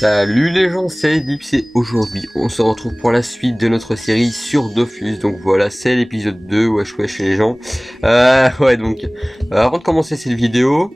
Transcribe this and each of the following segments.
Salut les gens, c'est Ellipse et aujourd'hui on se retrouve pour la suite de notre série sur Dofus. Donc voilà, c'est l'épisode 2, wesh wesh les gens. Euh, ouais donc, euh, avant de commencer cette vidéo,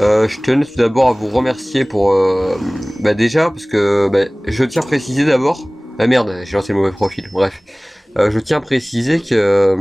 euh, je tenais tout d'abord à vous remercier pour... Bah déjà, parce que bah, je tiens à préciser d'abord... Ah merde, j'ai lancé le mauvais profil, bref. Je tiens à préciser que...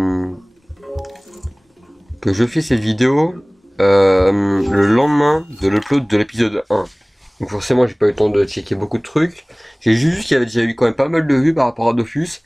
que je fais cette vidéo le lendemain de l'upload de l'épisode 1. Donc forcément j'ai pas eu le temps de checker beaucoup de trucs. J'ai juste vu qu'il y avait déjà eu quand même pas mal de vues par rapport à Dofus.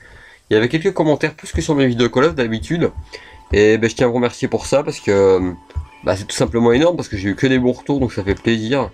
Il y avait quelques commentaires plus que sur mes vidéos Call of d'habitude. Et ben, je tiens à vous remercier pour ça parce que bah, c'est tout simplement énorme parce que j'ai eu que des bons retours donc ça fait plaisir.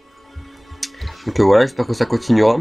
Donc euh, voilà, j'espère que ça continuera.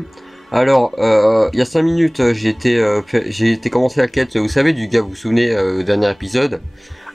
Alors, euh, il y a 5 minutes, euh, j'ai été, été commencé la quête, vous savez, du gars, vous souvenez, au dernier épisode.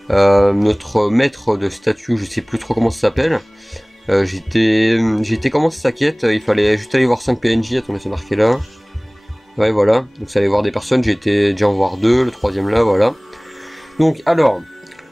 Notre maître de statue, je sais plus trop comment ça s'appelle. Euh, j'étais, j'ai été commencer sa quête, il fallait juste aller voir 5 PNJ, attendez, c'est marqué là. Ouais, voilà, donc ça allait voir des personnes, j'ai été déjà en voir deux, le troisième là, voilà. Donc, alors,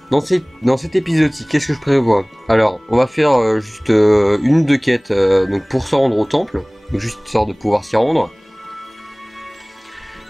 dans, dans cet épisode-ci, qu'est-ce que je prévois? Alors, on va faire euh, juste euh, une ou deux quêtes euh, donc pour se rendre au temple, juste histoire de pouvoir s'y rendre.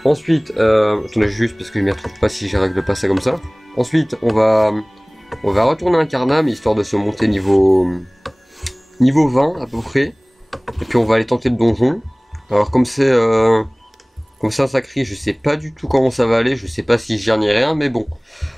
Ensuite, euh, attendez juste parce que je m'y retrouve pas si je règle pas ça comme ça. Ensuite, on va, on va retourner un Carnam histoire de se monter niveau, niveau 20 à peu près. Et puis on va aller tenter le donjon. Alors comme c'est, euh, comme un sacré, je sais pas du tout comment ça va aller. Je sais pas si j'y ai rien, mais bon.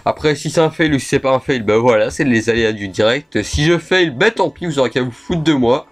Après, si c'est un fail ou si c'est pas un fail, bah voilà, c'est les aléas du direct. Si je fail, bah tant pis, vous aurez qu'à vous foutre de moi.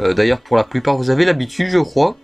Euh, D'ailleurs, pour la plupart, vous avez l'habitude, je crois.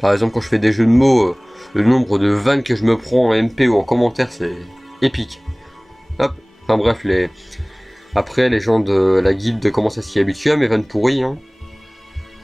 Par exemple, quand je fais des jeux de mots, euh, le nombre de vannes que je me prends en MP ou en commentaire, c'est épique. Hop. Enfin bref, les... Après, les gens de la guilde commencent à s'y habituer à mes vannes pourries. Hein.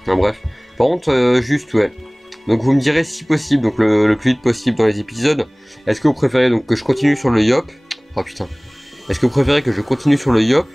Enfin bref. Par contre, euh, juste, ouais. Donc vous me direz si possible, donc le, plus vite possible dans les épisodes, est-ce que vous préférez donc que je continue sur le Yop? Oh putain. Est-ce que vous préférez que je continue sur le Yop?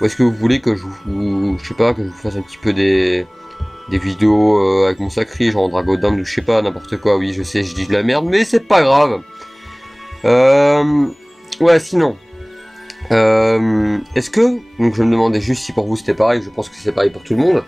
Ou est-ce que vous voulez que je vous... Je sais pas, que je vous fasse un petit peu des... Des vidéos euh, avec mon sacré, genre Dragodam ou je sais pas, n'importe quoi, oui je sais, je dis de la merde, mais c'est pas grave. Euh... Ouais, sinon. Euh, Est-ce que, donc je me demandais juste si pour vous c'était pareil, je pense que c'est pareil pour tout le monde.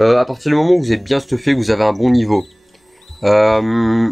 Euh, à partir du moment où vous êtes bien stuffé, vous avez un bon niveau, euh,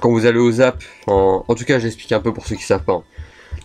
quand vous allez au zap, en, tout cas j'explique un peu pour ceux qui savent pas. hein.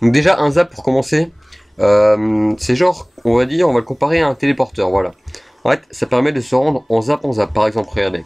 Donc déjà un zap pour commencer, c'est genre, on va dire, on va le comparer à un téléporteur, voilà. En fait, ça permet de se rendre en zap en zap, par exemple, regardez.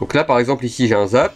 Donc là, par exemple, ici j'ai un zap,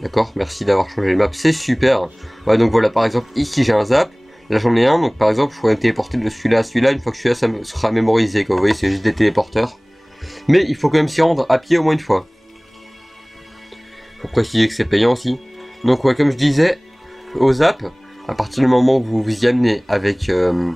d'accord, merci d'avoir changé les maps, c'est super. Ouais, donc voilà, par exemple, ici j'ai un zap, Là j'en ai un, donc par exemple je pourrais me téléporter de celui-là à celui-là, une fois que celui-là ça sera mémorisé, quoi. vous voyez c'est juste des téléporteurs. Mais il faut quand même s'y rendre à pied au moins une fois. Faut préciser que c'est payant aussi. Donc ouais comme je disais, au zap, à partir du moment où vous vous y amenez avec, euh,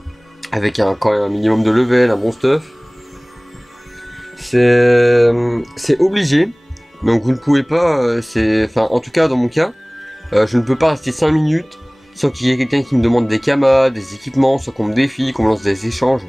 avec un, quand même un minimum de level, un bon stuff, c'est c'est obligé. Donc vous ne pouvez pas, euh, c'est, enfin en tout cas dans mon cas, euh, je ne peux pas rester 5 minutes sans qu'il y ait quelqu'un qui me demande des kamas, des équipements, sans qu'on me défie, qu'on me lance des échanges.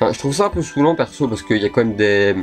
Je trouve ça un peu saoulant perso parce qu'il y a quand même des.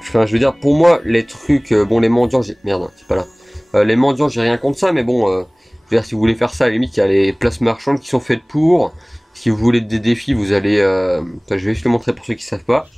Enfin, je veux dire, pour moi, les trucs, euh, bon, les mendiants, j'ai. Merde, c'est pas là. Euh, les mendiants, j'ai rien contre ça, mais bon, euh, je veux dire, si vous voulez faire ça, à la limite, il y a les places marchandes qui sont faites pour. Si vous voulez des défis, vous allez. Enfin, je vais juste le montrer pour ceux qui savent pas.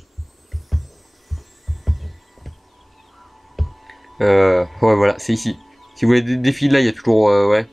Ouais, voilà, c'est ici. Si vous voulez des défis, là, il y a toujours, ouais,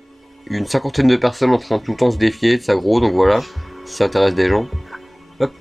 une cinquantaine de personnes en train de tout le temps se défier de ça gros, donc voilà, si ça intéresse des gens. Hop.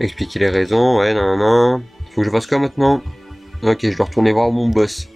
Expliquer les raisons, ouais, nan, nan. Faut que je fasse quoi maintenant? Ok, je dois retourner voir mon boss.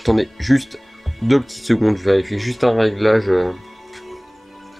Attendez, juste deux petites secondes, je vérifie juste un réglage. euh,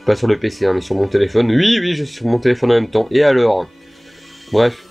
Pas sur le PC, hein, mais sur mon téléphone. Oui, oui, je suis sur mon téléphone en même temps. Et alors? Bref.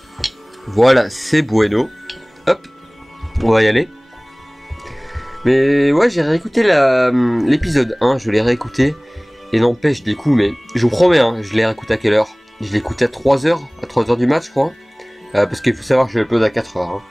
Voilà, c'est bueno. Hop. On va y aller. Mais ouais, j'ai réécouté l'épisode 1, je l'ai réécouté. Et n'empêche, des coups, mais je vous promets, hein, je l'ai réécouté à quelle heure? Je l'ai écouté à 3h, à 3h du match, je crois. Euh, parce qu'il faut savoir que je l'upload à 4h. Hein.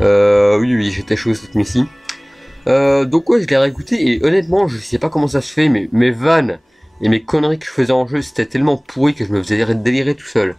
Euh, oui, oui, j'étais chaud cette nuit-ci. Euh, donc ouais, je l'ai réécouté et honnêtement, je sais pas comment ça se fait, mais mes vannes et mes conneries que je faisais en jeu, c'était tellement pourri que je me faisais délirer tout seul.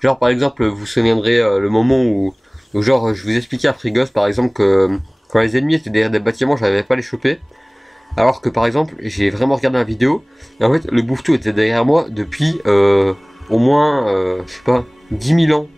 Genre par exemple, vous vous souviendrez euh, le moment où, où genre je vous expliquais à Frigos par exemple que quand les ennemis étaient derrière des bâtiments, j'arrivais pas les choper. Alors que par exemple, j'ai vraiment regardé la vidéo, et en fait, le bouffetou était derrière moi depuis euh, au moins, euh, je sais pas, 10 000 ans.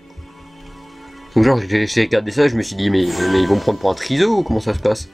Donc genre j'ai regardé ça, je me suis dit mais, mais ils vont me prendre pour un triso ou comment ça se passe?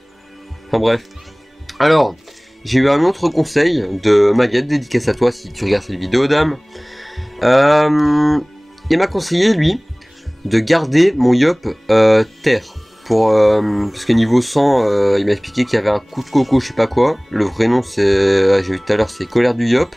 Enfin bref. Alors, j'ai eu un autre conseil de Maguette, dédicace à toi si tu regardes cette vidéo dame. Euh, il m'a conseillé lui de garder mon yop terre. Pour, euh, parce que niveau 100, euh, il m'a expliqué qu'il y avait un coup de coco, je sais pas quoi. Le vrai nom, c'est, euh, j'ai vu tout à l'heure, c'est colère du yop.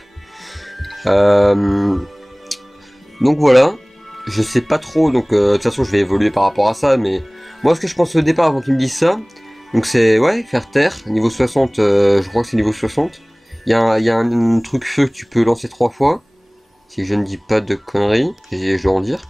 Euh, donc voilà, je sais pas trop, donc euh, de toute façon je vais évoluer par rapport à ça, mais moi ce que je pense au départ avant qu'il me dise ça, donc c'est ouais, faire terre, niveau 60, euh, je crois que c'est niveau 60. Il y a, un, y a un, truc feu que tu peux lancer trois fois, si je ne dis pas de conneries, je vais en dire.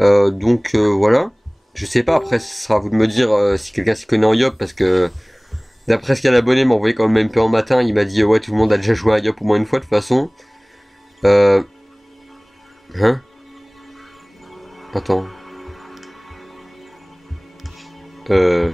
Donc voilà, je sais pas, après ce sera à vous de me dire euh, si quelqu'un s'y connaît en Yop, parce que d'après ce qu'un abonné m'a envoyé quand même un peu en matin, il m'a dit ouais tout le monde a déjà joué à Yop au moins une fois de toute façon. Euh... Hein? Attends. Euh...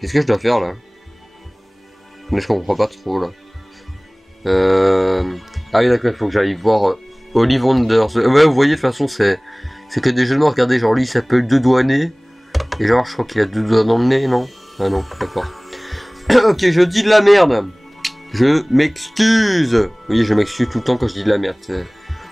Qu'est-ce que je dois faire là? Mais je comprends pas trop là. Euh... Ah oui d'accord, il faut que j'aille voir euh, Olive Wonders. Euh, Ouais, vous voyez de toute façon c'est c'est que des jeux. Regardez, genre lui il s'appelle Deux Nez. Et genre je crois qu'il a deux doigts dans le non? Ah non, d'accord. ok, je dis de la merde. Je m'excuse. Oui, je m'excuse tout le temps quand je dis de la merde.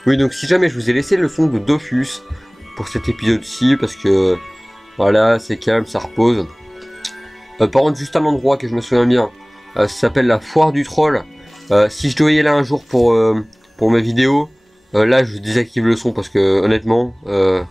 Oui, donc si jamais je vous ai laissé le son de Dofus pour cet épisode-ci, parce que voilà, c'est calme, ça repose. Euh, par contre, juste un endroit que je me souviens bien, euh, ça s'appelle la foire du troll. Euh, si je dois y aller un jour pour, pour mes vidéos, euh, là je désactive le son parce que honnêtement, euh,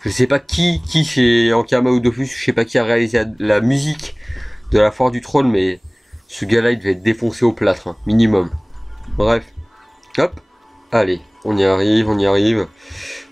je sais pas qui, qui chez Ankama ou Dofus, je sais pas qui a réalisé la, musique de la foire du troll, mais ce gars-là il devait être défoncé au plâtre, hein, minimum. Bref, hop, allez, on y arrive, on y arrive.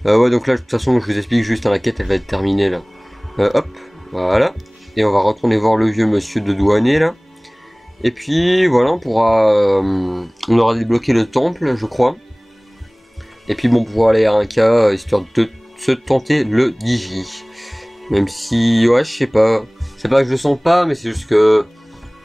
Euh, ouais, donc là de toute façon je vous explique juste, hein, la quête elle va être terminée là. Hop, voilà. Et on va retourner voir le vieux monsieur de douanier là. Et puis voilà, on pourra. on aura débloqué le temple, je crois. Et puis bon, pouvoir aller à un cas, euh, histoire de se tenter le digi. Même si, ouais, je sais pas. C'est pas que je le sens pas, mais c'est juste que.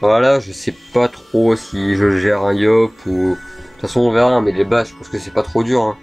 Voilà, je sais pas trop si je gère un yop ou. De toute façon, on verra, mais les bases, je pense que c'est pas trop dur. Hein.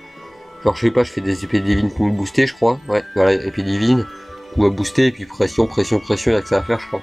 Genre, je sais pas, je fais des épées divines pour me booster, je crois. Ouais, voilà, épée divine. Pour me booster, et puis pression, pression, pression, il y a que ça à faire, je crois.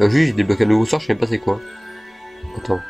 Euh, juste, j'ai débloqué un nouveau sort, je sais même pas c'est quoi. Attends.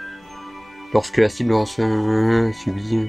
Lorsque la cible reçoit... subit...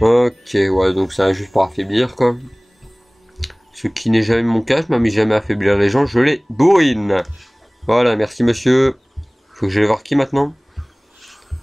Ok, ouais, donc c'est juste pour affaiblir, quoi. Ce qui n'est jamais mon cas, je m'amuse jamais à affaiblir les gens, je les bourrine. Voilà, merci monsieur. Faut que j'aille voir qui maintenant?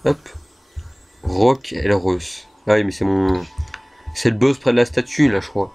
Hop. Rock Elros. Ah oui, mais c'est mon... C'est le boss près de la statue, là, je crois.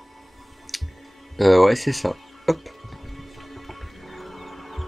Euh, ouais, c'est ça. Hop.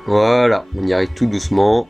Voilà, on y arrive tout doucement.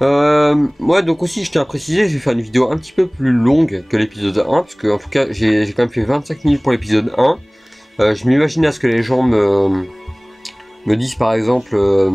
Euh, ouais, donc aussi, je tiens à préciser, je vais faire une vidéo un petit peu plus longue que l'épisode 1, parce que en tout cas, j'ai quand même fait 25 minutes pour l'épisode 1. Euh, je m'imaginais à ce que les gens me, me disent par exemple, euh,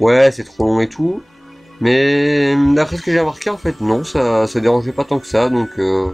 ouais, c'est trop long et tout. Mais d'après ce que j'ai remarqué, en fait, non, ça, ça dérangeait pas tant que ça, donc euh,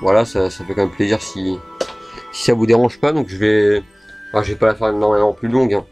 voilà, ça, ça fait quand même plaisir si, si ça vous dérange pas, donc je vais, ah, je vais pas la faire énormément plus longue. hein.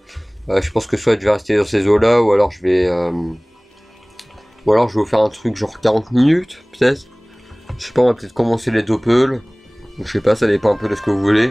Euh, je pense que soit je vais rester dans ces eaux-là, ou alors je vais, ou alors je vais vous faire un truc genre 40 minutes, peut-être. Je sais pas, on va peut-être commencer les doppels. Je sais pas, ça dépend un peu de ce que vous voulez.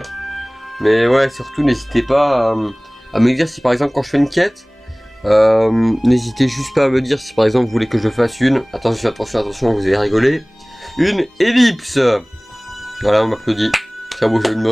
Mais ouais, surtout n'hésitez pas à, me dire si par exemple quand je fais une quête, euh, n'hésitez juste pas à me dire si par exemple vous voulez que je fasse une. Attention, attention, attention, vous allez rigoler. Une ellipse. Voilà, on m'applaudit. C'est un beau jeu de.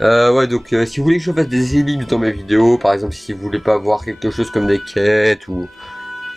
Euh, ouais, donc euh, si vous voulez que je fasse des ellipses dans mes vidéos, par exemple si vous voulez pas voir quelque chose comme des quêtes ou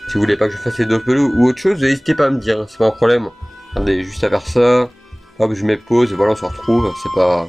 si vous voulez pas que je fasse les doppels ou autre chose, n'hésitez pas à me dire, hein, c'est pas un problème. Attendez, juste à faire ça. Hop, je mets pause et voilà, on se retrouve. C'est pas.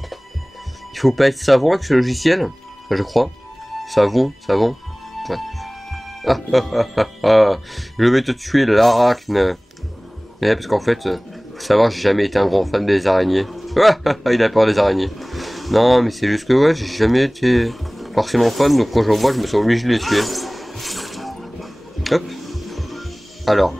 Il faut pas être savant avec ce logiciel, je crois. Savon, savon. Ouais. Je vais te tuer, l'arachne. Mais parce qu'en fait, faut savoir, j'ai jamais été un grand fan des araignées. Il a peur des araignées. Non, mais c'est juste que ouais, j'ai jamais été forcément fan, donc quand j'en vois, je me sens obligé de les tuer. Alors,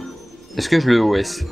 est-ce que je le OS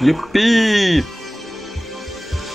Youpi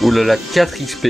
Oulala, 4 XP.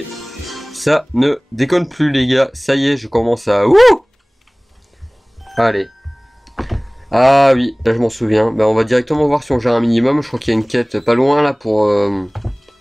Ça ne déconne plus les gars. Ça y est, je commence à... Ouh Allez. Ah oui, là je m'en souviens. Bah, on va directement voir si on gère un minimum. Je crois qu'il y a une quête pas loin là pour... euh,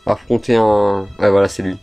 affronter un... Ouais, voilà, c'est lui.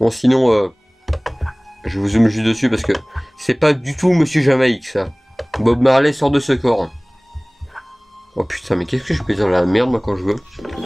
Bon, sinon, euh, je vous zoome juste dessus parce que c'est pas du tout Monsieur Jamaïque, ça. Bob Marley sort de ce corps. Oh putain, mais qu'est-ce que je peux dire la merde, moi, quand je veux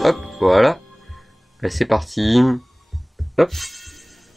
Hop, voilà. Allez, c'est parti. Hop.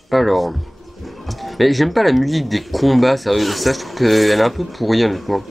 Alors. Mais j'aime pas la musique des combats, ça, ça je trouve qu'elle est un peu pourrie, honnêtement.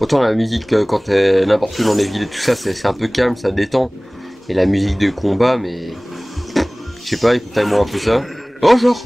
Autant la musique, euh, quand elle n'importe où dans les villes et tout ça, c'est un peu calme, ça détend. Et la musique de combat, mais... Je sais pas, écoutez-moi un peu ça. Genre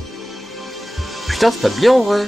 Putain, c'est pas bien, en vrai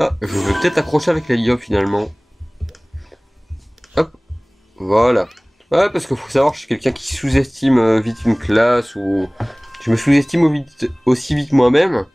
Ah, je veux peut-être accrocher avec la finalement. Hop. Voilà. Ouais, parce qu'il faut savoir, je suis quelqu'un qui sous-estime euh, vite une classe, ou... Je me sous-estime aussi vite moi-même.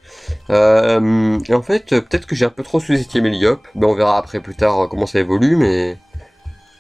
Euh, et en fait, peut-être que j'ai un peu trop sous-estimé l'IOP. Ben, on verra après plus tard comment ça évolue, mais...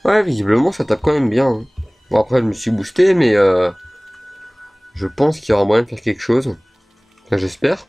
Ouais, visiblement, ça tape quand même bien. Hein. Bon, après, je me suis boosté, mais... Euh, je pense qu'il y aura moyen de faire quelque chose. Enfin, j'espère.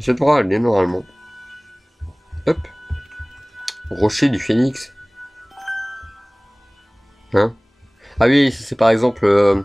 Ça devra aller, normalement. Rocher du phénix. Hein? Ah oui, c'est par exemple... Euh,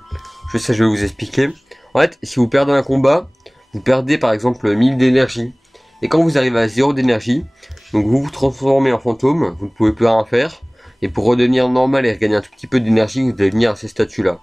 je sais, je vais vous expliquer. En fait, si vous perdez un combat, vous perdez par exemple 1000 d'énergie. Et quand vous arrivez à 0 d'énergie, donc vous vous transformez en fantôme, vous ne pouvez plus rien faire. Et pour redevenir normal et regagner un tout petit peu d'énergie, vous devez venir à ces statuts là.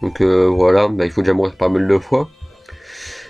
Donc euh, voilà, bah, il faut déjà mourir pas mal de fois.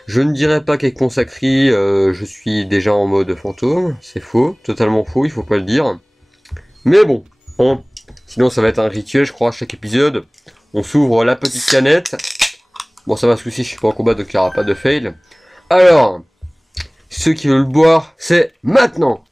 Je ne dirais pas qu'avec consacré, euh, je suis déjà en mode fantôme, c'est faux, totalement faux, il faut pas le dire. Mais bon, sinon ça va être un rituel, je crois, à chaque épisode. On s'ouvre la petite canette. Bon, ça va se souci, je suis pas en combat, donc il n'y aura pas de fail. Alors, ceux qui veulent boire, c'est maintenant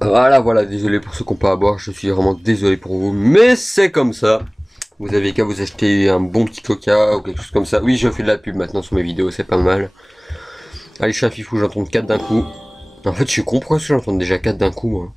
Voilà, voilà, désolé pour ceux qui n'ont pas boire, je suis vraiment désolé pour vous, mais c'est comme ça. Vous avez qu'à vous acheter un bon petit coca ou quelque chose comme ça. Oui, je fais de la pub maintenant sur mes vidéos, c'est pas mal. Allez, chat fifou, j'entends 4 d'un coup. En fait, je suis con, pourquoi j'entends déjà 4 d'un coup, moi?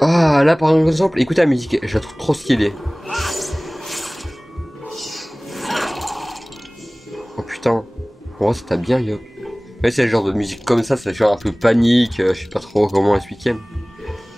Ah, là, par exemple, écoutez la musique, je la trouve trop stylée. Oh putain, oh, ça bien, yo c'est le genre de musique comme ça, ça fait un peu panique, euh, je sais pas trop comment expliquer.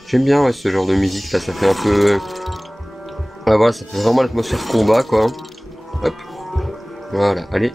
J'aime bien ouais, ce genre de musique là, ça fait un peu... Ouais, voilà, ça fait vraiment l'atmosphère combat quoi. Hop. Voilà, allez.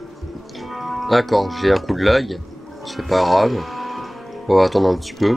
D'accord, j'ai un coup de lag, c'est pas grave. On va attendre un petit peu.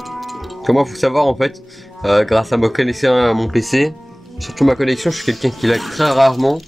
Comment faut savoir en fait, euh, grâce à ma connexion à mon PC, surtout ma connexion, je suis quelqu'un qui lag très rarement.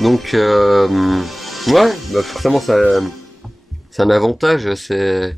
Donc, euh, ouais, bah forcément ça c'est un avantage, c'est...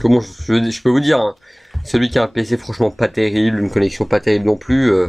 Comment je, je, peux vous dire, hein, celui qui a un PC franchement pas terrible, une connexion pas terrible non plus, euh,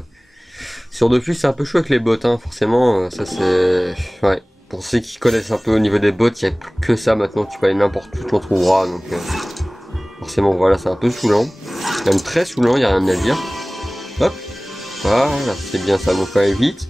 sur de plus c'est un peu chaud avec les bots, hein, forcément, euh, ça c'est... Ouais, pour ceux qui connaissent un peu au niveau des bots, il n'y a que ça maintenant, tu peux aller n'importe où, tu en trouveras, donc... Euh, forcément, voilà, c'est un peu saoulant. Même très saoulant, il n'y a rien à dire. Hop, voilà, c'est bien, ça va pas vite.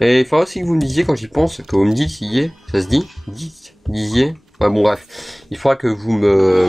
Et il faudra aussi que vous me disiez, quand j'y pense, que vous me dites, y est, ça se dit? Dites disiez bon bref, il faudra que vous me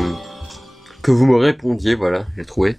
que vous me répondiez, voilà, j'ai trouvé.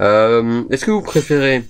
Euh, est-ce que vous préférez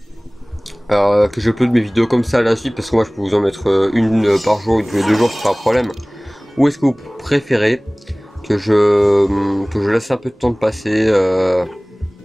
euh, que je upload mes vidéos comme ça à la suite parce que moi je peux vous en mettre euh, une par jour, une tous les deux jours, c'est pas un problème. Ou est-ce que vous préférez que je que je laisse un peu de temps de passer,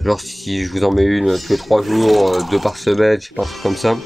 genre si je vous en mets une tous les trois jours, deux par semaine, je sais pas un truc comme ça.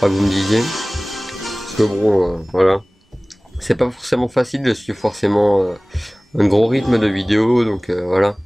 Faudra que vous me disiez. Parce que bon, voilà c'est pas forcément facile de suivre forcément un gros rythme de vidéo, donc voilà.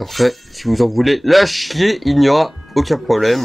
Après, si vous en voulez lâcher, il n'y aura aucun problème.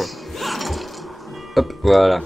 Hop, voilà.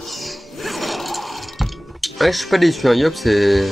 Ouais, je suis pas déçu, hein, Yop, c'est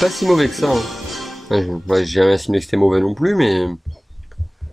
pas si mauvais que ça. Hein. Ouais, j'ai jamais estimé que c'était mauvais non plus, mais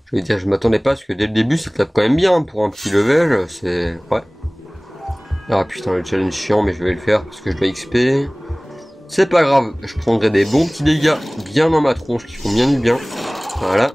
je veux dire, je m'attendais pas parce que dès le début, ça tape quand même bien pour un petit level. C'est ouais. Ah putain, le challenge chiant, mais je vais le faire parce que je dois XP. C'est pas grave, je prendrai des bons petits dégâts bien dans ma tronche qui font bien du bien. Voilà.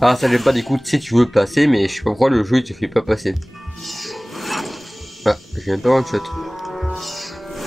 Ah, ça j'ai pas d'écoute, si tu veux passer, mais je sais pas pourquoi le jeu il te fait pas passer. Ah, j'ai même pas one shot.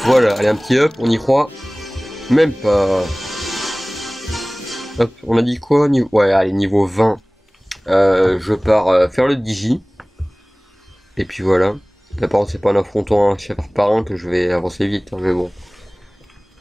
Voilà, allez un petit up, on y croit. Même pas. Hop, on a dit quoi niveau... Ouais, allez, niveau 20. Euh, je pars euh, faire le digi. Et puis voilà. D'abord, c'est pas en affrontant un chef par un que je vais avancer vite, hein, mais bon.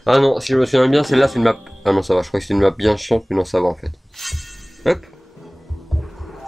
Ah non, si je me souviens bien, celle-là c'est une map. Ah non, ça va, je crois que c'est une map bien chiante, mais non, ça va en fait. Hop.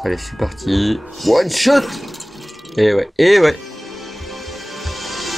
Allez, c'est parti. One shot Et ouais, et ouais.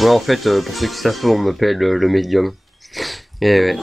Ouais, en fait, euh, pour ceux qui savent pas, on m'appelle euh, le médium. Et ouais.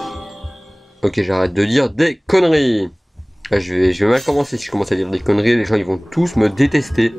Ok, j'arrête de dire des conneries. Ah, je, vais, je vais mal commencer si je commence à dire des conneries. Les gens, ils vont tous me détester.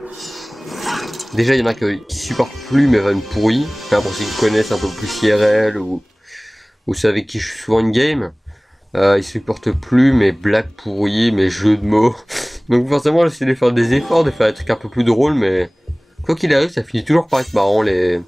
Déjà, il y en a qui, qui supportent plus mes vannes pourries. Enfin, pour ceux qui connaissent un peu plus IRL ou, ou ceux avec qui je suis souvent in game. Euh, ils supportent plus mes blagues pourries, mes jeux de mots. Donc forcément, j'essaie de faire des efforts, de faire des trucs un peu plus drôles, mais quoi qu'il arrive, ça finit toujours par être marrant. Les...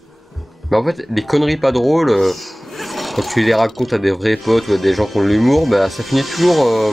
Mais en fait, les conneries pas drôles, euh, quand tu les racontes à des vrais potes ou à des gens qui ont de l'humour, bah ça finit toujours euh,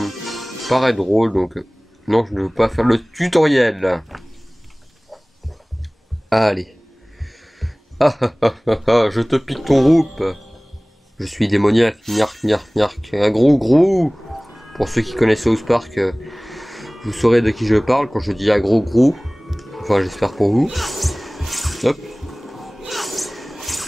par être drôle. Donc euh, non, je ne veux pas faire le tutoriel. Allez. Ah, ah, ah, ah, ah, je te pique ton roupe. Je suis démoniaque, gnark, gnark, gnark. Un gros gros. Pour ceux qui connaissent South Park, vous saurez de qui je parle quand je dis un gros gros. Enfin, j'espère pour vous. Hop.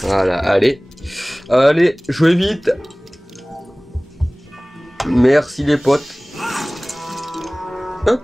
Voilà, allez. Allez, jouez vite. Merci les potes. Hop.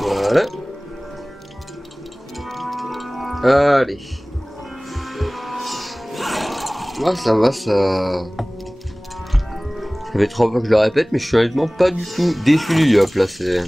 Voilà. Allez. Ouais, ça va, ça... Ça fait trois fois que je le répète, mais je suis honnêtement pas du tout déçu du Yop, là, c'est...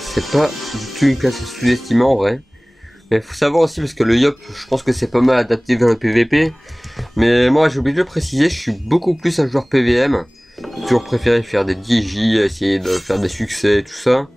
C'est pas du tout une classe sous-estimée, en vrai. Mais faut savoir aussi, parce que le Yop, je pense que c'est pas mal adapté vers le PVP. Mais moi, j'ai oublié de le préciser, je suis beaucoup plus un joueur PVM. Toujours préféré faire des DJ, essayer de faire des succès, tout ça.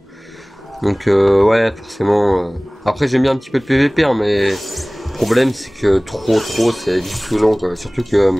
Donc, euh, ouais, forcément... euh, Après, j'aime bien un petit peu de PVP, hein, mais... Le problème, c'est que trop, trop, c'est vite saoulant, quoi. Surtout que...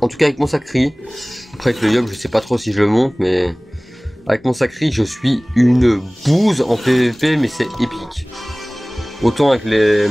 en tout cas, avec mon sacri, après avec le Yop, je sais pas trop si je le monte, mais... Avec mon sacri, je suis une bouse en PVP, mais c'est épique. Autant avec les...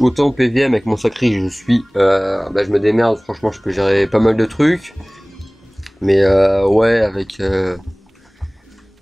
Autant PVM avec mon sacri, je suis... Euh, bah, je me démerde, franchement, je peux gérer pas mal de trucs. Mais euh, ouais, avec... Euh,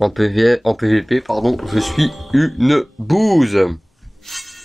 en, PV, en PVP, pardon, je suis une bouse.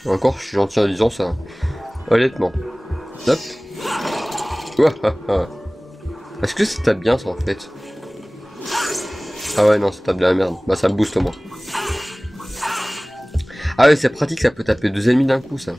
Encore, je suis gentil en disant ça. Honnêtement. Hop. Est-ce que ça tape bien ça en fait Ah ouais non ça tape de la merde. Bah ça me booste au moins. Ah ouais c'est pratique ça peut taper deux ennemis d'un coup ça.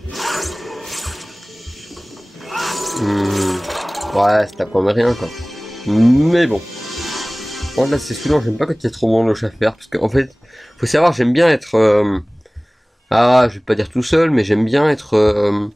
Hmm. Ouais ça tape quand même rien quoi. Mais bon. Bon là c'est saoulant, j'aime pas quand il y a trop de à faire parce qu'en fait faut savoir j'aime bien être euh, ah je vais pas dire tout seul mais j'aime bien être euh,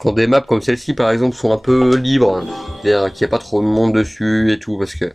quand des maps comme celle-ci par exemple sont un peu libres, c'est-à-dire qu'il n'y a pas trop de monde dessus et tout, parce que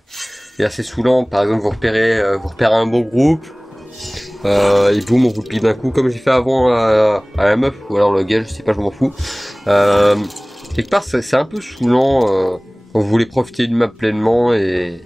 c'est assez saoulant, par exemple vous repérez, euh, vous repérez un bon groupe, euh, et boum on vous le pique d'un coup, comme j'ai fait avant à, à la meuf, ou alors le gars, je sais pas, je m'en fous. Euh, quelque part c'est un peu saoulant vous voulez profiter d'une map pleinement et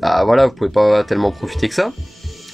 bah voilà, vous pouvez pas tellement profiter que ça.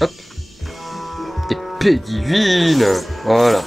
Hop. Épée divine Voilà.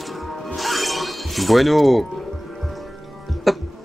Bueno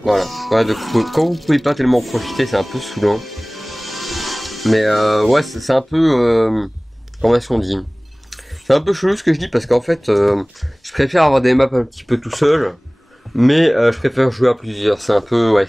voilà. Ouais, donc, quand vous pouvez pas tellement profiter, c'est un peu saoulant. Mais euh, ouais, c'est un peu... Euh, comment est-ce qu'on dit? C'est un peu chelou ce que je dis parce qu'en fait, euh, je préfère avoir des maps un petit peu tout seul. Mais euh, je préfère jouer à plusieurs. C'est un peu... Ouais.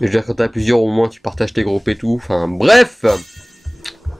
Je veux dire, quand t'as plusieurs, au moins tu partages tes groupes et tout. Enfin, bref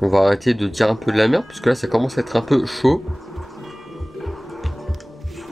On va arrêter de dire un peu de la merde parce que là, ça commence à être un peu chaud.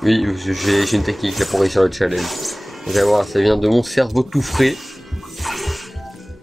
Oui, j'ai une technique là pour réussir le challenge. Vous allez voir, ça vient de mon cerveau tout frais.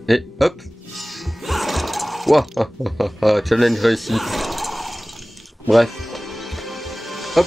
Et hop. Ah, ah, ah, ah, challenge réussi. Bref. Hop.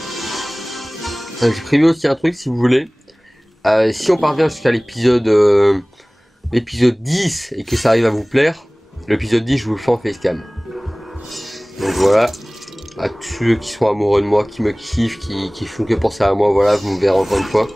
Euh, J'ai prévu aussi un truc si vous voulez. Euh, si on parvient jusqu'à l'épisode euh, l'épisode 10 et que ça arrive à vous plaire, l'épisode 10 je vous le fais en facecam. Donc voilà. À tous ceux qui sont amoureux de moi, qui me kiffent, qui, qui font que penser à moi, voilà, vous me verrez encore une fois.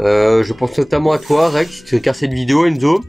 Euh, je pense notamment à toi, Rex, regardes cette vidéo, Enzo.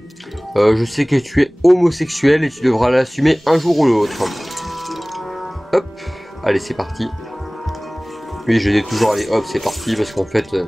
Euh, je sais que tu es homosexuel et tu devras l'assumer un jour ou l'autre. Hop, allez, c'est parti. Oui, je dis toujours, allez, hop, c'est parti, parce qu'en fait, euh,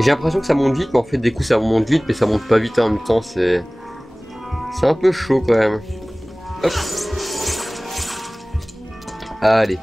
j'ai l'impression que ça monte vite, mais en fait, des coups, ça monte vite, mais ça monte pas vite en même temps, c'est... C'est un peu chaud, quand même. Hop. Allez.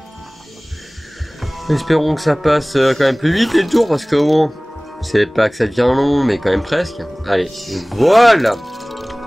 Espérons que ça passe quand même plus vite les tours, parce que bon... C'est pas que ça devient long, mais quand même presque. Allez, voilà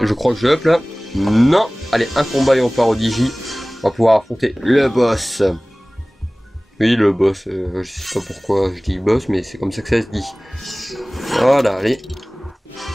Je crois que je up là. Non Allez, un combat et on part au Digi. On va pouvoir affronter le boss. Oui, le boss. Euh, je sais pas pourquoi je dis boss, mais c'est comme ça que ça se dit. Voilà, allez.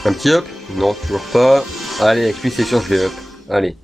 Un petit up? Non, toujours pas. Allez, avec lui, c'est sûr, je vais up. Allez.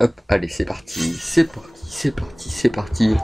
Hop, allez, c'est parti. C'est parti, c'est parti, c'est parti.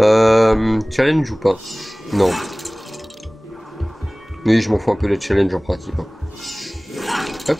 Euh, challenge ou pas? Non. Oui, je m'en fous un peu les challenges en principe. Hein. Hop.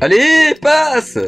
Allez, passe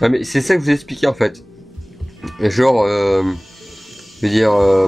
ah, mais c'est ça que je vous expliquais en fait. Genre, euh, je veux dire, euh,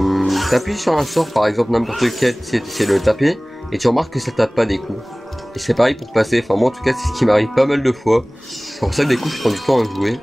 t'appuies sur un sort, par exemple n'importe quel, c'est le taper, et tu remarques que ça tape pas des coups. Et c'est pareil pour passer, enfin moi en tout cas c'est ce qui m'arrive pas mal de fois. C'est pour ça que des coups je prends du temps à jouer.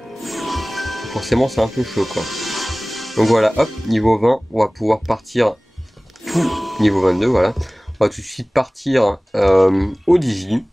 Forcément c'est un peu chaud quoi. Donc voilà, hop, niveau 20, on va pouvoir partir niveau 22, voilà. On va tout de suite partir euh, au Digi.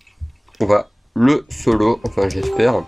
On va le solo, enfin j'espère.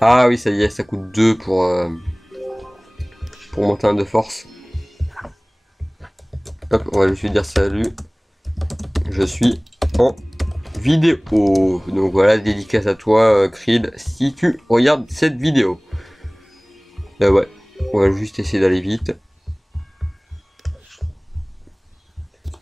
Ah oui, ça y est, ça coûte 2 pour, euh, pour monter un de force. Hop, on va juste dire salut. Je suis en vidéo. Donc voilà, dédicace à toi, euh, Creed, si tu regardes cette vidéo. Ouais, on va juste essayer d'aller vite.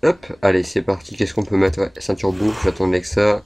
Hop, allez, c'est parti. Qu'est-ce qu'on peut mettre? Ouais, Ceinture bouffe, j'attendais que ça.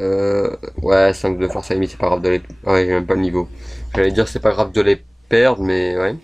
Euh, ouais, 5 de force à limite, c'est pas grave de les... Ouais, j'ai même pas le niveau. J'allais dire c'est pas grave de les perdre, mais ouais.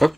Hop.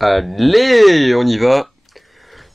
Allez, on y va.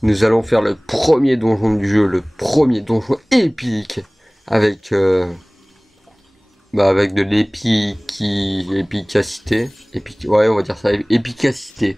Nous allons faire le premier donjon du jeu, le premier donjon épique. Avec... Euh, bah avec de l'épicacité. Épic... Ouais, on va dire ça, épicacité.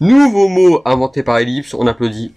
Nouveau mot inventé par Ellipse, on applaudit.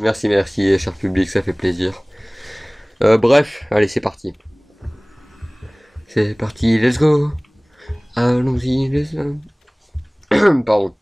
Merci, merci, cher public, ça fait plaisir. Euh, bref, allez, c'est parti. C'est parti, let's go. Allons-y, let's go. Pardon.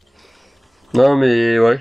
Non, mais ouais.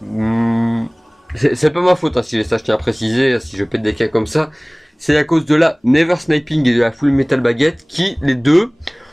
Hmm, c'est pas ma faute hein, si ça, je tiens à préciser, si je pète des cas comme ça. C'est à cause de la Never Sniping et de la Full Metal Baguette qui, les deux,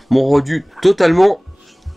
m'ont rendu totalement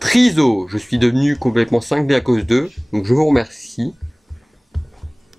triso. Je suis devenu complètement cinglé à cause d'eux. Donc je vous remercie.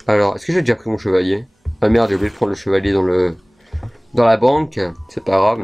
Alors, est-ce que j'ai déjà pris mon chevalier? Ah merde, j'ai oublié de prendre le chevalier dans le dans la banque. C'est pas grave.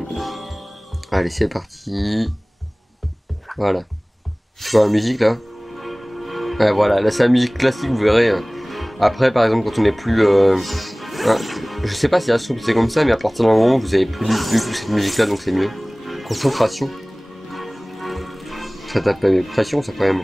Allez, c'est parti. Voilà. Tu vois la musique là? Ouais, voilà. Là, c'est la musique classique, vous verrez. Après, par exemple, quand on n'est plus... Euh... Hein, je sais pas si la soupe c'est comme ça, mais à partir d'un moment, vous avez plus du tout cette musique là, donc c'est mieux. Concentration. Ça tape pressions, ça quand même.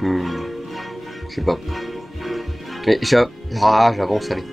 Hmm. Je sais pas. Mais ah, j'avance, allez.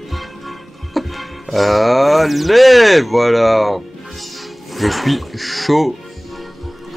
Allez, voilà. Je suis chaud.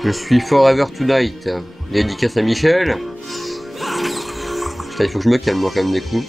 Je suis Forever Tonight. Dédicace à Michel. Putain, il faut que je me calme moi quand même des coups.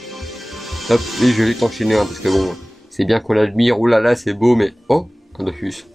Hop, et je vais t'enchaîner un parce que bon, c'est bien qu'on admire. Oh là là, c'est beau, mais oh, un Dofus.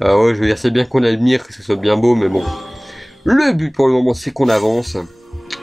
Ah ouais, je veux dire, c'est bien qu'on admire que ce soit bien beau, mais bon. Le but pour le moment, c'est qu'on avance.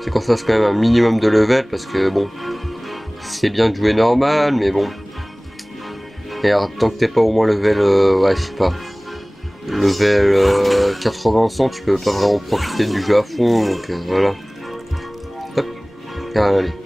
C'est qu'on fasse quand même un minimum de level, parce que bon, c'est bien de jouer normal, mais bon. Et alors, tant que t'es pas au moins level, euh, ouais, je sais pas. Level 80-100, euh, tu peux pas vraiment profiter du jeu à fond, donc euh, voilà. Hop, allez.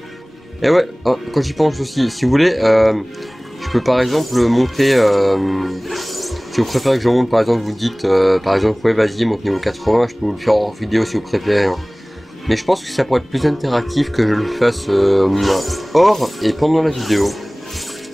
Et ouais, ah, quand j'y pense aussi, si vous voulez, je peux par exemple monter si vous préférez que je monte, par exemple, vous dites, euh, par exemple, ouais, vas-y, monte niveau 80, je peux vous le faire en vidéo si vous préférez. Hein. Mais je pense que ça pourrait être plus interactif que je le fasse euh, hors et pendant la vidéo.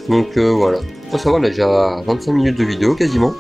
Donc euh, voilà. Faut savoir, on a déjà 25 minutes de vidéo quasiment.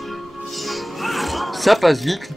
Ça passe vite.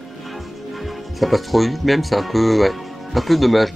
Ça passe trop vite même, c'est un peu, ouais, un peu dommage.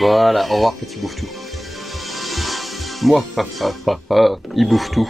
Voilà, au revoir petit bouffe tout. Moi, il bouffe tout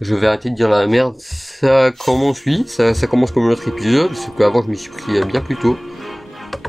je vais arrêter de dire la merde. Ça commence, oui, ça, ça commence comme un autre épisode, parce qu'avant je m'y suis pris bien plus tôt.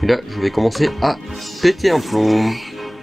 Et là, je vais commencer à péter un plomb.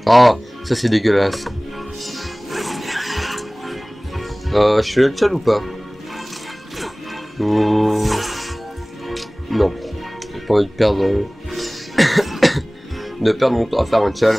Ah, ça c'est dégueulasse. Euh, je fais le chal ou pas? Euh, Non. J'ai pas envie de perdre... de perdre mon temps à faire un chal.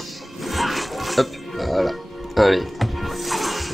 Allez.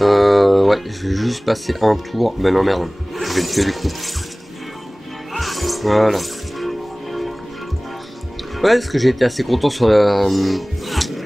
Euh, ouais, je vais juste passer un tour. Ben non, merde. Je vais le tuer du coup. Voilà. Ouais, ce que j'ai été assez content sur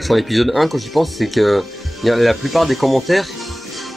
sur l'épisode 1 quand j'y pense, c'est que la plupart des commentaires,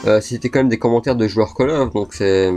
euh, c'était quand même des commentaires de joueurs Call of, donc c'est...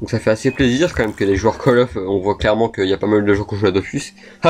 Donc ça fait assez plaisir quand même que les joueurs Call of, on voit clairement qu'il y a pas mal de gens qui jouent à Dofus.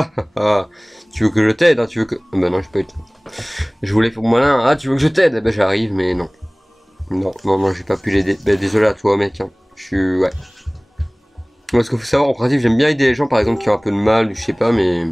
tu veux que je t'aide, hein, tu veux que... Ah bah non, je peux être... Je voulais pour malin, ah tu veux que je t'aide? Eh ben j'arrive, mais non. Non, non, non, j'ai pas pu l'aider. Ben désolé à toi mec, hein. je suis... Ouais. Parce qu'il faut savoir, en principe, j'aime bien aider les gens par exemple qui ont un peu de mal, je sais pas, mais...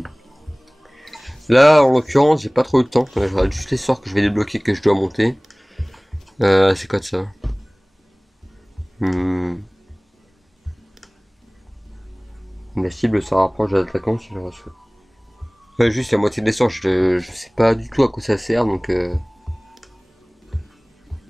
Là, en l'occurrence, j'ai pas trop de temps. Je juste les sorts que je vais débloquer, que je dois monter. Euh, c'est quoi de ça? Hmm. La cible se rapproche de l'attaquant si je reçois. Ouais, juste la moitié des sorts, je, sais pas du tout à quoi ça sert, donc... Euh...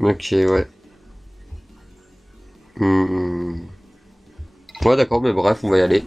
Ok, ouais. Hmm. Ouais, d'accord, mais bref, on va y aller.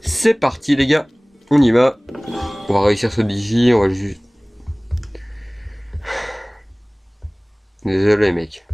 C'est parti, les gars. On y va. On va réussir ce digi, on va juste... Désolé mec.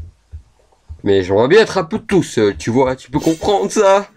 Mais j'aimerais bien être un peu tout seul, tu vois, tu peux comprendre ça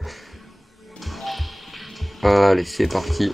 Allez, c'est parti.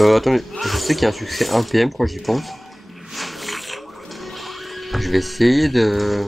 Euh, attendez, je sais qu'il y a un succès 1 PM quand j'y pense. Je vais essayer de...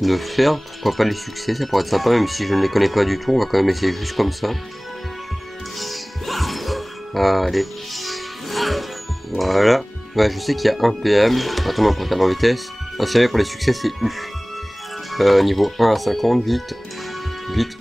de faire, pourquoi pas les succès, ça pourrait être sympa, même si je ne les connais pas du tout, on va quand même essayer juste comme ça. Allez. Voilà. Je sais qu'il y a un PM. Attends, on faire en vitesse. Un pour les succès, c'est U. Euh, niveau 1 à 50, vite. Vite.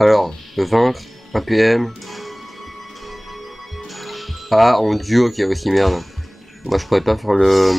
Alors, le vaincre, 1 PM. Ah, en duo, ok, aussi merde. Moi, je pourrais pas faire le...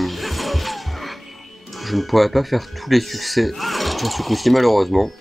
Je ne pourrais pas faire tous les succès sur ce coup-ci, malheureusement.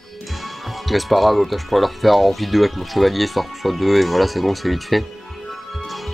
Mais c'est pas grave, je pourrais leur faire en vidéo avec mon chevalier, soit soit deux, et voilà, c'est bon, c'est vite fait.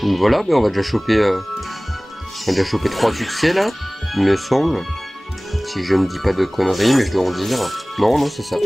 Donc voilà, mais on va déjà choper, euh, on va déjà choper trois succès là, il me semble. Si je ne dis pas de conneries, mais je dois en dire. Non, non, c'est ça.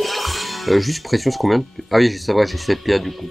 Euh, juste pression, c'est combien de... Ah oui, c'est vrai, j'ai 7 PA du coup.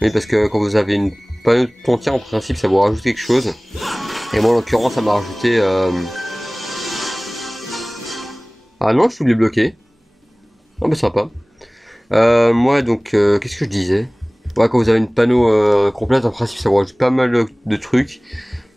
Oui, parce que quand vous avez une panneau entière, en principe, ça vous rajoute quelque chose. Et moi, en l'occurrence, ça m'a rajouté... Euh... Ah non, je suis bloqué. Ah bah sympa. Euh, moi, donc, qu'est-ce que je disais? Ouais, quand vous avez une panneau complète, en principe, ça vous rajoute pas mal de, trucs.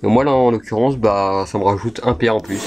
Et moi, là, en l'occurrence, bah, ça me rajoute un PA en plus.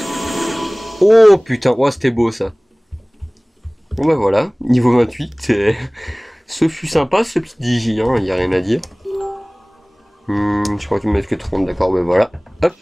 Oh, putain, ouais, c'était beau, ça. Bon, bah, voilà, niveau 28. ce fut sympa, ce petit digi, hein, y a rien à dire. Hmm, je crois que tu me que 30, d'accord, ben voilà. Hop.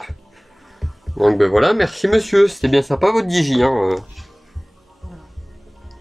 Donc, ben voilà, merci, monsieur. C'était bien sympa, votre digi, hein. Euh.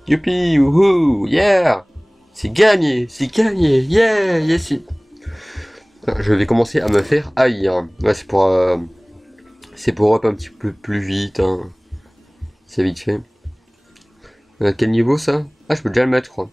Youpi, wouhou, yeah c'est gagné, c'est gagné, yeah, yes. Je vais commencer à me faire haïr. Ouais, c'est pour, euh, c'est pour up un petit peu plus vite. Hein. C'est vite fait. À quel niveau ça? Ah, je peux déjà le mettre, crois.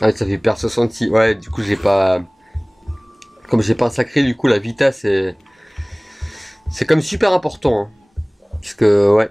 Ah, ça fait perdre 66. Ouais, du coup, j'ai pas. Comme j'ai pas un sacré, du coup, la vita, c'est. C'est comme super important. Hein. Parce que, ouais.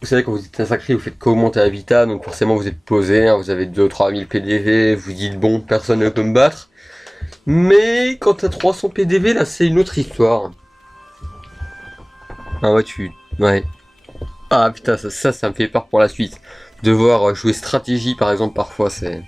Vous savez, quand vous êtes un sacré, vous faites qu'augmenter la vita, donc forcément vous êtes posé, hein, vous avez 2-3 000 PDV, vous dites bon, personne ne peut me battre. Mais quand t'as 300 PDV, là c'est une autre histoire. Ah ouais, tu... Ouais. Ah putain, ça, ça, ça me fait peur pour la suite. Devoir jouer stratégie par exemple, parfois c'est...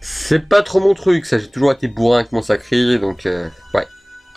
C'est pas trop mon truc, ça j'ai toujours été bourrin avec mon sacré, donc euh, ouais.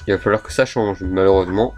Il va falloir que ça change, malheureusement.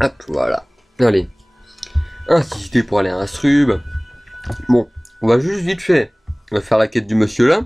Hop, voilà. Allez. Insister pour aller à un strub. Bon, on va juste vite fait on va faire la quête du monsieur là,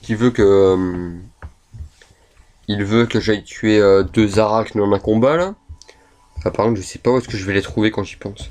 qui veut que... Euh, il veut que j'aille tuer euh, deux arachnes dans un combat là. Ah, par contre, je sais pas où est-ce que je vais les trouver quand j'y pense.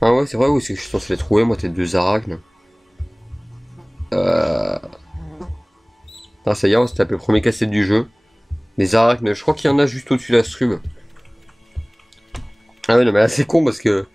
Ah ouais, c'est vrai, où est-ce que je suis censé les trouver, moi, tes deux arachnes Euh... Ah, ça y est, on s'est tapé le premier cassette du jeu. Les arachnes, je crois qu'il y en a juste au-dessus de la strub. Ah ouais, non, mais là c'est con parce que.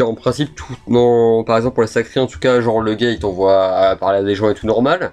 En principe, tout. Non, par exemple, pour la sacrée, en tout cas, genre le gars il t'envoie parler à des gens et tout normal.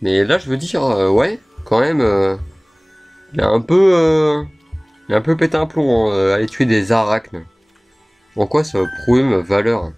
Mais là, je veux dire, euh, ouais, quand même. Euh, il a un peu. Euh, il a un peu pété un plomb, hein, aller tuer des arachnes. En quoi ça va prouver ma valeur?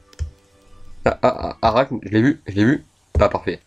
Ah, ah, ah arachne, je l'ai vu, je l'ai vu. Ah, parfait.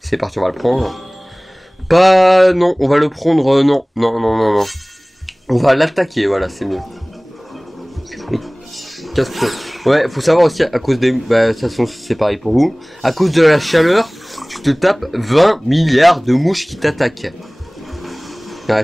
C'est parti, on va le prendre. Pas. Non, on va le prendre. non, non, non, non, non. On va l'attaquer, voilà, c'est mieux. Ouais, faut savoir aussi, à cause des... Bah, façon, c'est pareil pour vous. À cause de la chaleur, tu te tapes 20 milliards de mouches qui t'attaquent.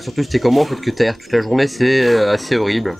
Surtout c'était comment en fait que t'aères toute la journée, c'est euh, assez horrible.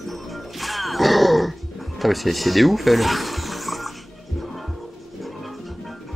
Mais c'est des ouf elle.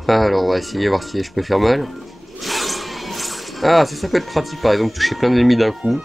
Ah, alors on va essayer voir si je peux faire mal. Ah ça ça peut être pratique par exemple toucher plein d'ennemis d'un coup.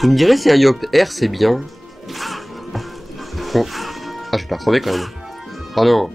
Vous me direz si un Yop R c'est bien. Ah je vais pas crever quand même. Ah non.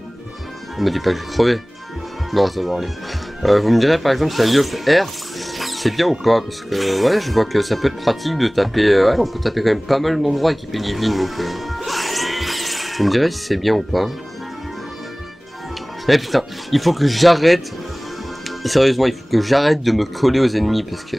On me dit pas que je vais crever. Non ça va aller. Euh, vous me direz par exemple si un Yop R c'est bien ou pas Parce que ouais je vois que ça peut être pratique de taper. Euh, ouais on peut taper quand même pas mal d'endroits équipés divine donc. Euh... Vous me direz si c'est bien ou pas. Eh putain, il faut que j'arrête. Sérieusement, il faut que j'arrête de me coller aux ennemis parce que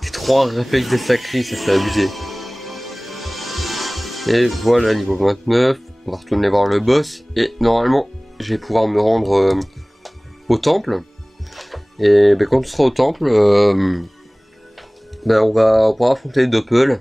c'est trop un réflexe des sacrés, ça c'est abusé. Et voilà, niveau 29. On va retourner voir le boss. Et normalement, je vais pouvoir me rendre euh, au temple. Et ben, quand on sera au temple, euh, ben, on, va, on pourra affronter les Doppel.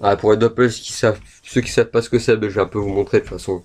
Ah, pour les Doppel, ceux qui savent, savent pas ce que c'est, ben, je vais un peu vous montrer de toute façon.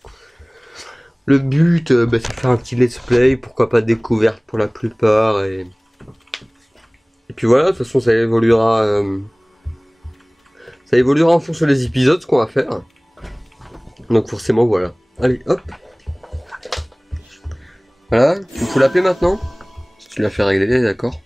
Le but, euh, bah, c'est de faire un petit let's play, pourquoi pas découverte pour la plupart, et... Et puis voilà, de toute façon ça évoluera... Euh, ça évoluera en fonction des épisodes, ce qu'on va faire. Donc forcément, voilà. Allez, hop Voilà, tu faut l'appeler maintenant? Tu l'as fait régler, d'accord.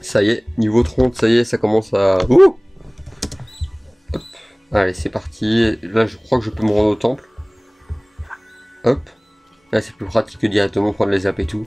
Ça y est, niveau 30, ça y est, ça commence à... Ouh. Allez, c'est parti. Là, je crois que je peux me rendre au temple. Hop. Là, c'est plus pratique que directement prendre les apps et tout.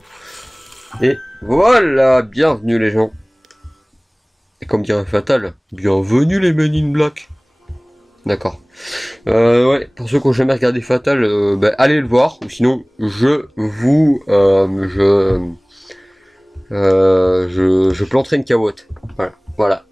Et voilà, bienvenue les gens. Et comme dirait Fatal, bienvenue les Men in Black. D'accord. Euh, ouais, pour ceux qui n'ont jamais regardé Fatal, euh, bah, allez le voir, ou sinon je vous, euh, je, je, planterai une carotte. Voilà, voilà.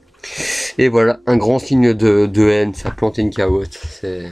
Et voilà, un grand signe de, de haine, ça planter une carotte. C'est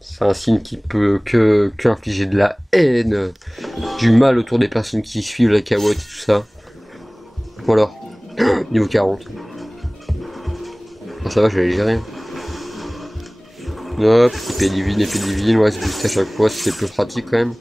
c'est un signe qui peut que, que infliger de la haine, du mal autour des personnes qui suivent la carotte et tout ça. Voilà. Niveau 40. Ah, ça va, je vais gérer. Hop, épée divine, épée divine, ouais, c'est juste à chaque fois, c'est plus pratique quand même.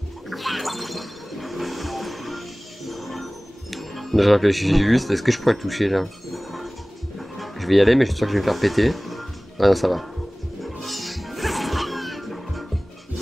Je réfléchis juste, est-ce que je pourrais le toucher là? Je vais y aller, mais je suis sûr que je vais me faire péter. Ah non, ça va.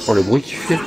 Oh, le bruit qu'il fait.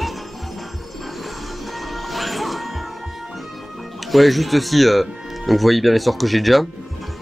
Ouais, juste aussi, euh, donc vous voyez bien les sorts que j'ai déjà.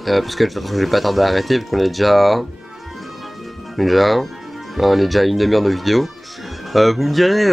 Euh, parce que de toute façon, je vais pas tarder à arrêter, vu qu'on est déjà... Déjà... On est déjà à une demi-heure de vidéo. Euh, vous me direz,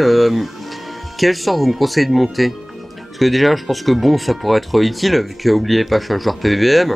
quel sort vous me conseillez de monter? Parce que déjà, je pense que bon, ça pourrait être utile, vu que, oubliez pas, je suis un joueur PVM.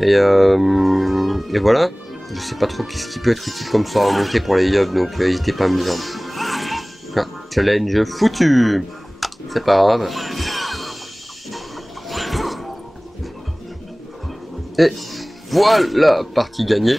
Et, et voilà. Je sais pas trop qu'est-ce qui peut être utile comme sort à monter pour les yobs, donc n'hésitez pas à me dire. Challenge foutu C'est pas grave. Et voilà, partie gagnée.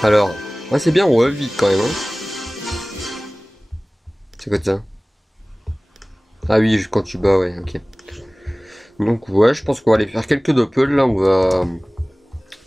Alors, ouais c'est bien, on va vite quand même. Hein. C'est quoi ça Ah oui, quand tu bats, ouais, ok. Donc ouais, je pense qu'on va aller faire quelques doppels, là, on va...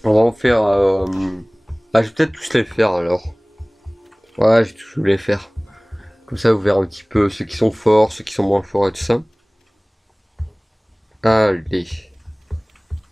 On va en faire... Euh... Ah, je vais peut-être tous les faire, alors. Ouais, j'ai tous les faire. Comme ça, vous verrez un petit peu ceux qui sont forts, ceux qui sont moins forts et tout ça. Allez.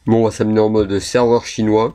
Bon, on va s'amener en mode serveur chinois.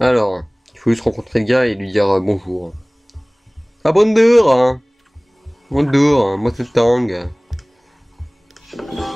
Alors, faut juste rencontrer le gars et lui dire euh, bonjour. Ah bonjour hein. Bonjour, hein. moi c'est Tang.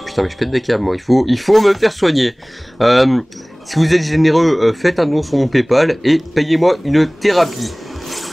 Putain mais je pète des câbles moi, il faut, il faut me faire soigner. Euh, si vous êtes généreux, euh, faites un don sur mon Paypal et payez-moi une thérapie.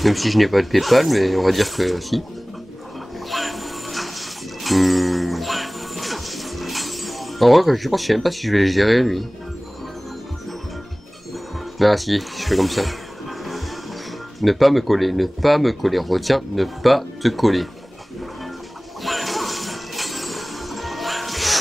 Même si je n'ai pas de Paypal, mais on va dire que si. Hmm. En vrai, je pense, je sais même pas si je vais les gérer, lui. Ah si, je fais comme ça. Ne pas me coller, ne pas me coller. Retiens, ne pas te coller.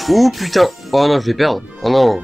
Ouh putain Oh non, je vais perdre. Oh non.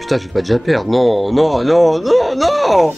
Putain, je vais pas déjà perdre. Non, non, non, non, non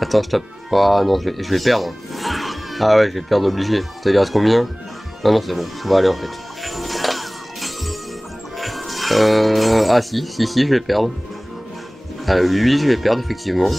Attends, je tape. Oh non, je vais, je vais perdre. Ah ouais, je vais perdre obligé. Ça il reste combien? Non, non, c'est bon, ça va aller en fait. Euh, ah si, si, si, je vais perdre. Ah oui, je vais perdre, effectivement.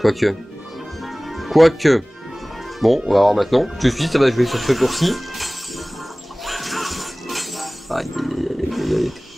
Quoique. Quoique. Bon, on va voir maintenant. Tout de suite, ça va jouer sur ce tour-ci. Aïe,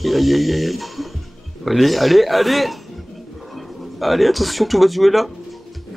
aïe, aïe, aïe. Allez, allez, allez Allez, attention, tout va se jouer là.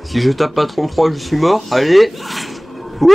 Si je tape pas 33, je suis mort. Allez Wouh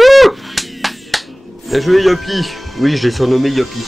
Bien joué, Yopi Oui, je l'ai surnommé Yopi.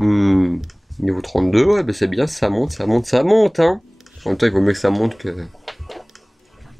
Hmm, niveau 32, ouais, bah c'est bien, ça monte, ça monte, ça monte, hein En même temps, il vaut mieux que ça monte que,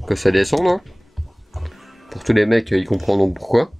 que ça descende, hein Pour tous les mecs, ils comprendront pourquoi.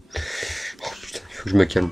Oh putain, il faut que je me calme.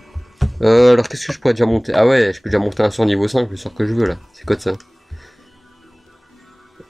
Euh, alors qu'est-ce que je pourrais déjà monter? Ah ouais, je peux déjà monter un sort niveau 5, le sort que je veux là. C'est quoi de ça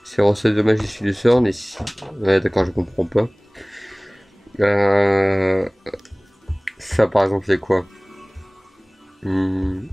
C'est recette de magie sur le sort, mais si... Ouais d'accord, je comprends pas. Euh... Ça par exemple c'est quoi? Hmm.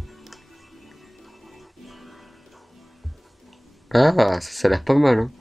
Ah, ça, ça a l'air pas mal. Hein.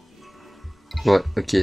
Ouais, ok.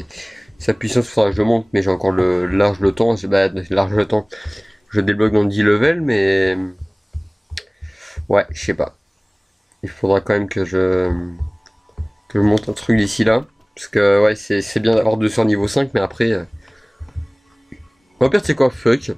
Sa puissance, faudra que je monte, mais j'ai encore le large le temps. Bah, large le temps. Je débloque dans 10 levels, mais... Ouais, je sais pas. Il faudra quand même que je... Que je monte un truc d'ici là. Parce que, ouais, c'est bien d'avoir deux sorts niveau 5, mais après... Euh... Au pire, c'est quoi Fuck.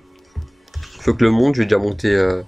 Fuck le monde, je vais déjà monter... Euh...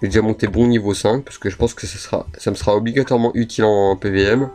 J'ai déjà monté bon niveau 5 parce que je pense que ça, sera, ça me sera obligatoirement utile en PVM.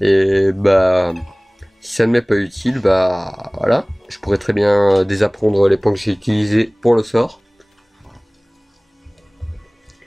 Et bah, si ça ne m'est pas utile, bah voilà, je pourrais très bien désapprendre les points que j'ai utilisés pour le sort.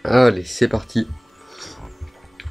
Allez, c'est parti.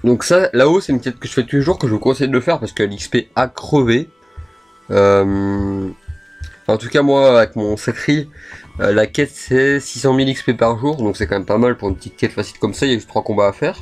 Donc ça, là-haut, c'est une quête que je fais tous les jours, que je vous conseille de le faire parce que l'XP a crevé. Euh, en tout cas, moi, avec mon sacré, euh, la quête c'est 600 000 XP par jour, donc c'est quand même pas mal pour une petite quête facile comme ça, il y a juste 3 combats à faire.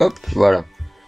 Hop, voilà.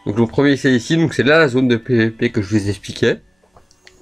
Donc le premier c'est ici, donc c'est là la zone de PvP que je vous expliquais.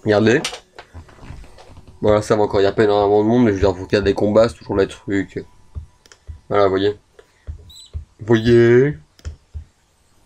Regardez. Voilà, ça va encore, il y a pas énormément de monde, mais je veux dire, vous des combats, c'est toujours les trucs. Voilà, voyez. Voyez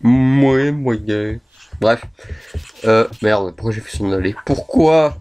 Ouais, voyez. Bref. Euh, merde, pourquoi j'ai fait son aller? Pourquoi?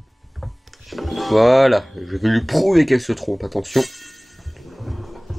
Voilà, je vais lui prouver qu'elle se trompe, attention.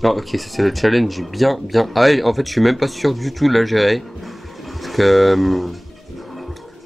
Non, ok, ça c'est le challenge, bien, bien... Ah en fait, je suis même pas sûr du tout de la gérer. Parce que... Euh,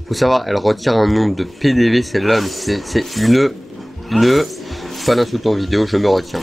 faut savoir, elle retire un nombre de PDV, celle-là, mais c'est une... Une... Pas d'insulte en vidéo, je me retiens.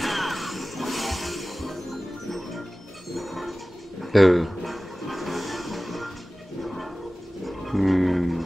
Euh... Hmm...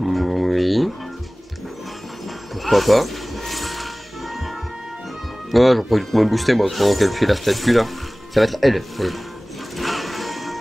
Oui... Pourquoi pas Ouais, j'en profite pour me booster moi pendant qu'elle fait la statue là. Ça va être elle.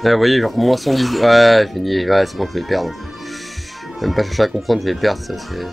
Vous voyez, genre moins 110. Ouais, j'ai dit, ouais, c'est bon, je vais perdre. Même pas chercher à comprendre, je vais perdre, ça c'est.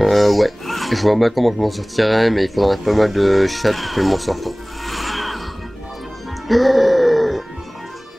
Euh, ouais. Je vois mal comment je m'en sortirais, mais il faudrait pas mal de chats pour que je m'en sorte.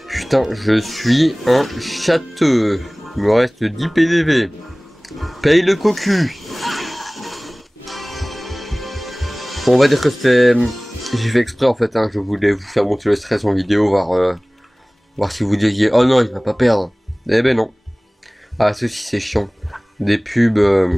Putain, je suis un château. Il me reste 10 PDV. Paye le cocu. Bon, on va dire que c'était... J'ai fait exprès en fait, hein. je voulais vous faire monter le stress en vidéo, voir, euh, voir si vous disiez « Oh non, il va pas perdre !» Eh ben non. Ah, ceci c'est chiant. Des pubs... Euh,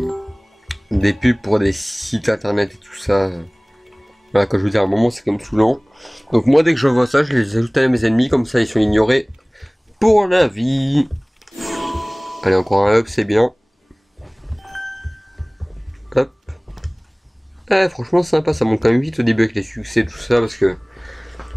des pubs pour des sites internet et tout ça. Voilà, quand je vous dis à un moment, c'est comme saoulant. Donc moi, dès que je vois ça, je les ajoute à mes ennemis, comme ça ils sont ignorés pour la vie. Allez, encore un up, c'est bien. Eh, franchement, sympa, ça monte quand même vite au début avec les succès, tout ça, parce que...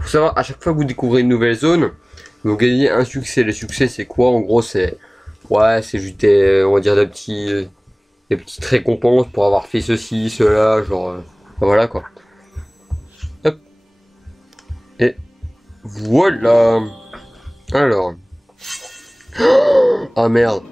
Faut savoir, à chaque fois que vous découvrez une nouvelle zone, vous gagnez un succès. Le succès, c'est quoi? En gros, c'est... Ouais, c'est juste, des, on va dire, des petits... Des petites récompenses pour avoir fait ceci, cela, genre... Euh, voilà, quoi. Hop. Et... Voilà Alors... Ah merde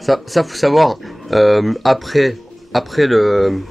ça, ça faut savoir. Euh, après, après le,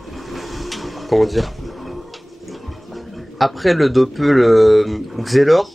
comment dire, après le Doppel euh, Xelor,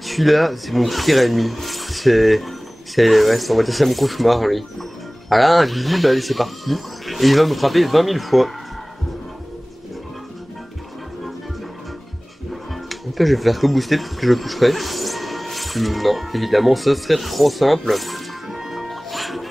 celui-là, c'est mon pire ennemi. C'est, c'est, ouais, on va dire c'est mon cauchemar, lui. Ah là, invisible, allez, c'est parti. Et il va me frapper 20 000 fois. En fait, je vais faire que booster, peut-être que je toucherai. Non, évidemment, ce serait trop simple.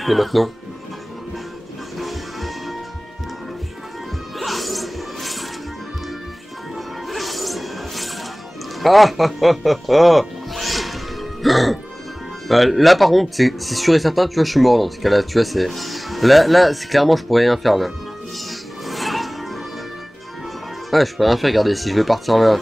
Et maintenant Là par contre c'est sûr et certain tu vois je suis mort dans ce cas là tu vois c'est là là c'est clairement je pourrais rien faire là Ouais je peux rien faire regardez si je vais partir là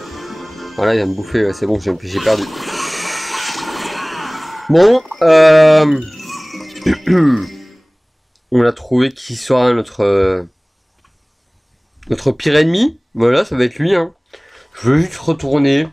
Voilà, il va me bouffer, c'est bon, j'ai perdu. Bon, euh... on a trouvé qui sera notre euh, notre pire ennemi. Voilà, ça va être lui. Hein. Je veux juste retourner.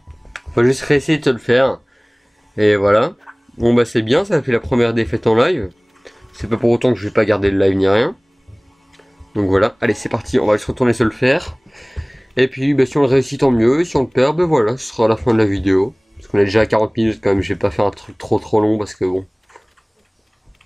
Faut juste réessayer de le faire. Et voilà. Bon bah c'est bien, ça fait la première défaite en live. C'est pas pour autant que je vais pas garder le live ni rien. Donc voilà, allez c'est parti, on va juste retourner se le faire. Et puis bah, si on le réussit tant mieux, si on le perd, ben voilà, ce sera la fin de la vidéo. Parce qu'on est déjà à 40 minutes quand même, je vais pas faire un truc trop trop long parce que bon.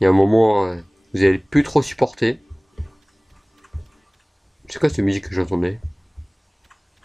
Il y a un moment, euh, vous allez plus trop supporter. C'est quoi cette musique que j'entendais?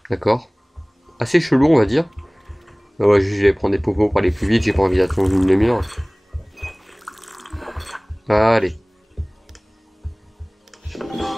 D'accord. Assez chelou on va dire. Ah ouais, je vais prendre des popos pour aller plus vite, j'ai pas envie d'attendre une demi-heure. Allez.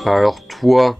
Alors toi,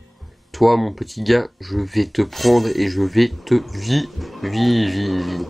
toi mon petit gars, je vais te prendre et je vais te vi, vi, vi, vi.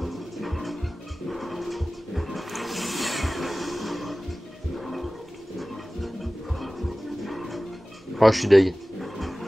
Ah, je suis deg.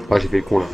Ah, j'ai fait le con là.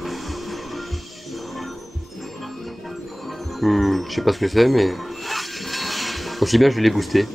Je sais pas ce que c'est, mais. Aussi bien, je vais les booster.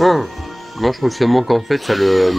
Ah, moi je trouve seulement qu'en fait ça le,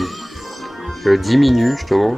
ça le diminue justement.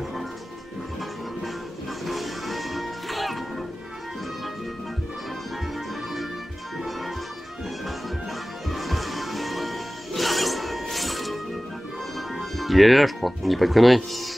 Il est là, je crois. On dit pas de conneries.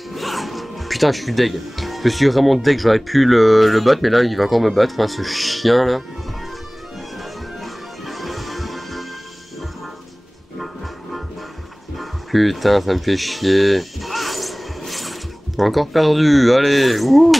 Putain, je suis deg. Je suis vraiment deg. J'aurais pu le, battre, mais là, il va encore me battre. Hein, ce chien là. Putain, ça me fait chier. Encore perdu. Allez. Ouh.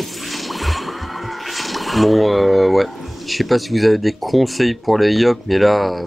Bon, euh, ouais. Je sais pas si vous avez des conseils pour les yop, mais là.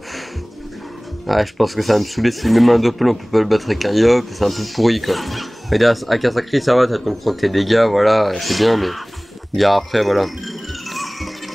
Ah, je pense que ça va me saouler si même un doppel on peut pas le battre avec un yop, c'est un peu pourri quoi. Mais à Kasakri ça va, t'as ton tes dégâts, voilà, c'est bien, mais bien après, voilà.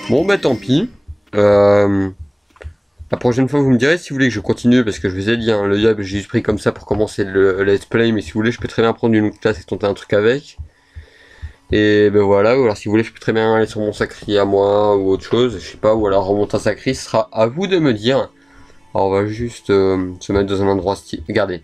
Bon, bah tant pis. Euh, la prochaine fois, vous me direz si vous voulez que je continue, parce que je vous ai dit, hein, le yop, j'ai juste pris comme ça pour commencer le let's play, mais si vous voulez, je peux très bien prendre une classe et tenter un truc avec. Et ben voilà, ou alors si vous voulez, je peux très bien aller sur mon sacri à moi, ou autre chose, je sais pas, ou alors remonter un sacri, ce sera à vous de me dire. Alors on va juste euh, se mettre dans un endroit stylé. Regardez.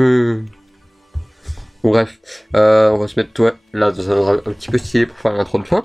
Euh. Bref, euh, on va se mettre toi là dans un un petit peu stylé pour faire l'intro de fin.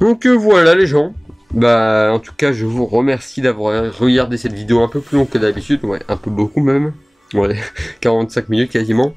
Donc voilà les gens. Bah en tout cas je vous remercie d'avoir regardé cette vidéo un peu plus longue que d'habitude. Ouais, un peu beaucoup même. Ouais, 45 minutes quasiment.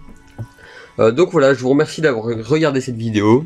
donc voilà, je vous remercie d'avoir regardé cette vidéo.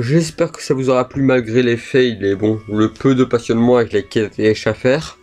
J'espère que ça vous aura plu malgré les fails et bon, le peu de passionnement avec les quêtes à faire.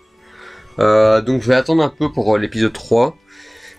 Euh, donc je vais attendre un peu pour euh, l'épisode 3.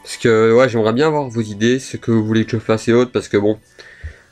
Parce que ouais, j'aimerais bien avoir vos idées, ce que vous voulez que je fasse et autres, parce que bon,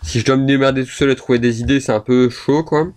si je dois me démerder tout seul et trouver des idées, c'est un peu chaud quoi.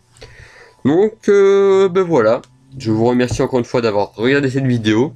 Donc euh, ben voilà, je vous remercie encore une fois d'avoir regardé cette vidéo.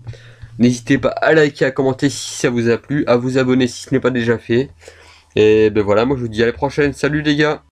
N'hésitez pas à liker, à commenter si ça vous a plu, à vous abonner si ce n'est pas déjà fait. Et ben voilà, moi je vous dis à la prochaine, salut les gars